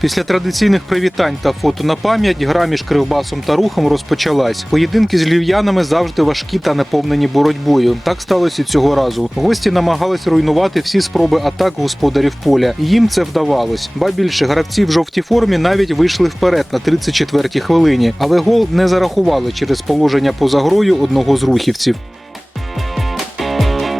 Після традиційних привітань та фото на пам'ять гра між кривбасом та рухом розпочалась. Поєдинки з львів'янами завжди важкі та наповнені боротьбою. Так сталося цього разу. Гості намагались руйнувати всі спроби атак господарів поля. Їм це вдавалось. Ба більше гравці в жовтій формі навіть вийшли вперед на 34-й хвилині, але гол не зарахували через положення поза грою одного з рухівців.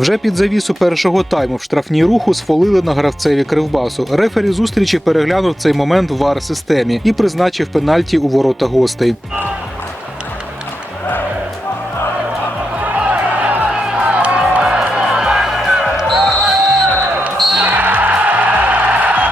Вже під завісу першого тайму в штрафній руху сфолили на гравцеві кривбасу. Рефері зустрічі переглянув цей момент в вар системі і призначив пенальті у ворота гостей.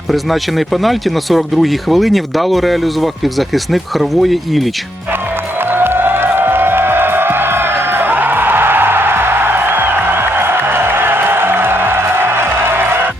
Призначений пенальті на 42-й хвилині вдало реалізував півзахисник Хрвої Іліч.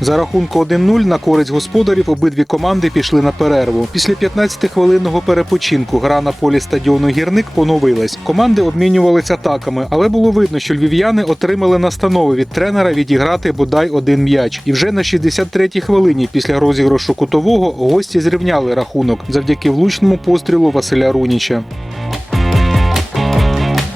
За рахунку 1-0 на користь господарів обидві команди пішли на перерву. Після 15-хвилинного перепочинку гра на полі стадіону Гірник поновилась. Команди обмінювалися атаками, але було видно, що львів'яни отримали настанови від тренера відіграти бодай один м'яч. І вже на 63-й хвилині після розіграшу кутового гості зрівняли рахунок завдяки влучному пострілу Василя Руніча.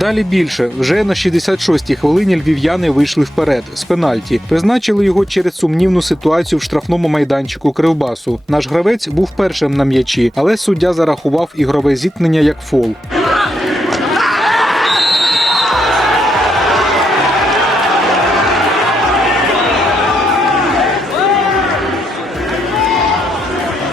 Далі більше вже на 66-й хвилині львів'яни вийшли вперед з пенальті. Призначили його через сумнівну ситуацію в штрафному майданчику Кривбасу. Наш гравець був першим на м'ячі, але суддя зарахував ігрове зіткнення як фол.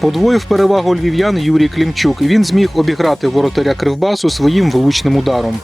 Подвоїв перевагу львів'ян Юрій Клімчук. Він зміг обіграти воротаря Кривбасу своїм влучним ударом.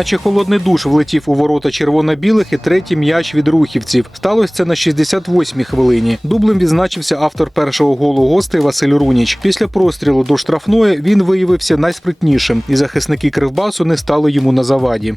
Наче холодний душ влетів у ворота червоно-білих і третій м'яч від рухівців. Сталося це на 68-й хвилині. Дублем відзначився автор першого голу гостей Василь Руніч. Після прострілу до штрафної він виявився найспритнішим, і захисники Кривбасу не стали йому на заваді.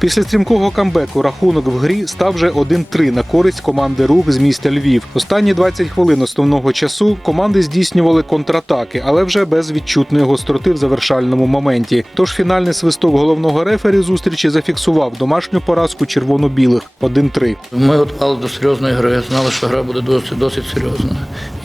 Після стрімкого камбеку рахунок в грі став вже 1-3 на користь команди Рух з міста Львів. Останні 20 хвилин основного часу команди здійснювали контратаки, але вже без відчутної гостроти в завершальному моменті. Тож фінальний свисток головного рефері зустрічі зафіксував домашню поразку червоно-білих 1-3. Ми готували до серйозної гри, знали, що гра буде досить досить серйозна.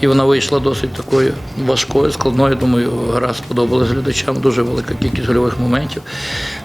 І вона вийшла досить такою важкою, складною. Думаю, гра сподобалась глядачам. Дуже велика кількість гольових моментів.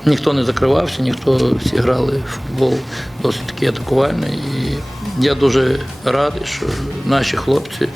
Ніхто не закривався, ніхто всі грали в футбол досить такий атакувальний. І я дуже радий, що наші хлопці,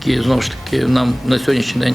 які знову ж таки нам на сьогоднішній день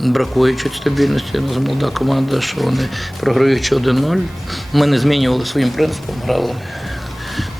бракує чуть стабільності. Нас молода команда, що вони програючи 1-0. Ми не змінювали своїм принципом, грали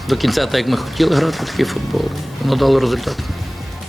до кінця, так як ми хотіли грати такий футбол. Воно дало результат.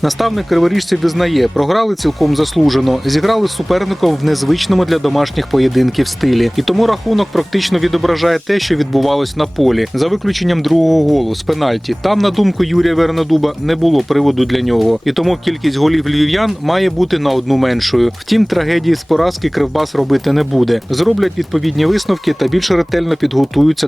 Наставник криворіжців визнає, програли цілком заслужено, зіграли суперником в незвичному для домашніх поєдинків стилі, і тому рахунок практично відображає те, що відбувалось на полі, за виключенням другого голу з пенальті. Там, на думку Юрія Вернедуба, не було приводу для нього, і тому кількість голів львів'ян має бути на одну меншою. Втім, трагедії з поразки Кривбас робити не буде. Зроблять відповідні висновки та більш ретельно підготуються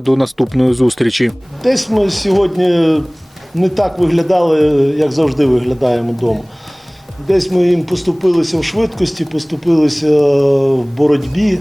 до наступної зустрічі. Десь ми сьогодні не так виглядали, як завжди виглядаємо вдома. Десь ми їм поступилися в швидкості, поступилися в боротьбі,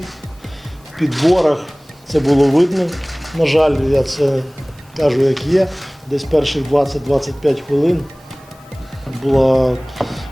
в підборах. Це було видно. На жаль, я це кажу, як є. Десь перших 20-25 хвилин було,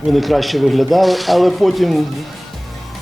вони краще виглядали, але потім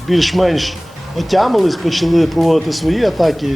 більш-менш отямились, почали проводити свої атаки.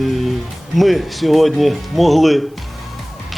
Ми сьогодні могли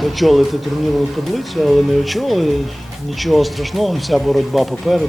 очолити турнірну таблицю, але не очолили. Нічого страшного, вся боротьба попереду.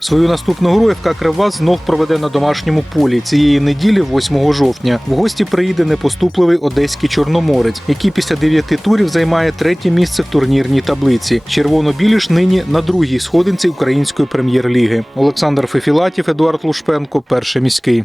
Свою наступну гру ФК Кривбас знов проведе на домашньому полі цієї неділі, 8 жовтня. В гості приїде непоступливий одеський чорноморець, який після дев'яти турів займає третє місце в турнірній таблиці. Червоно-білі ж нині на другій сходинці української прем'єр-ліги. Олександр Фефілатів, Едуард Лушпенко, перший міський.